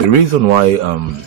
The reason why um,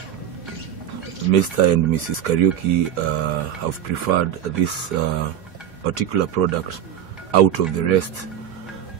Mr. and Mrs. Karaoke uh, have preferred this uh, particular product out of the rest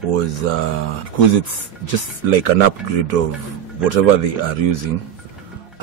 was uh, because it's just like an upgrade of whatever they are using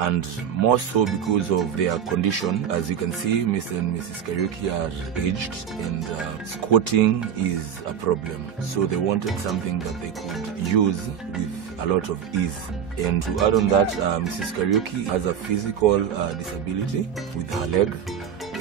and more so because of their condition. As you can see, Mr. and Mrs. Karaoke are aged and uh, squatting is a problem. So they wanted something that they could use with a lot of ease. And to add on that, uh, Mrs. Karaoke has a physical uh, disability with her leg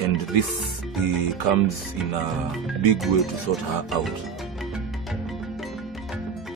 and this uh, comes in a big way to sort her out.